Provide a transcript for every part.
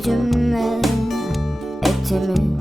gücümle etimi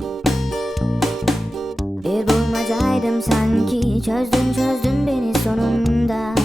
Bir bulmacaydım sanki. Çözdün çözdün beni sonunda.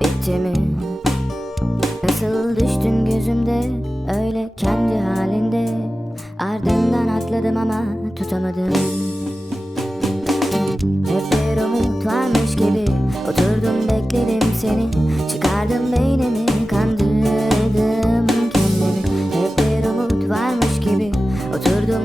Bitti mi? Nasıl düştün gözümde? Öyle kendi halinde. Ardından atladım ama tutamadım.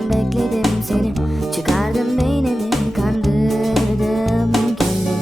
Bekledim seni. Çıkardım beynimi kandırdım kendimi.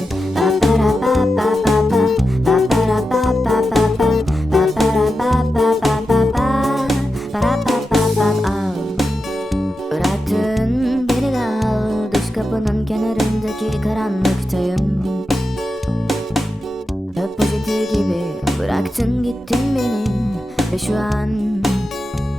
Bıraktın beni de al. Dış kapının kenarındaki karanlıktayım. Çöp poşeti gibi bıraktın gittin beni. Ve şu an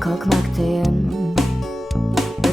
korkmaktayım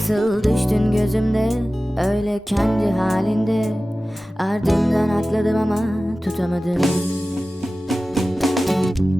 Nasıl düştün gözümde? Öyle kendi halinde. Ardından atladım ama tutamadım.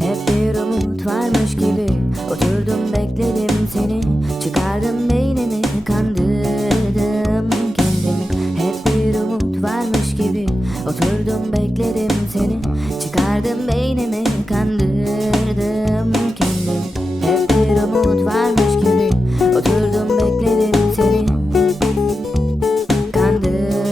Hep bir umut varmış gibi Oturdum bekledim seni. Çıkardım beynimi kandırdım kendimi. Hep bir umut varmış gibi Oturdum bekledim seni. Çıkardım beynimi kandırdım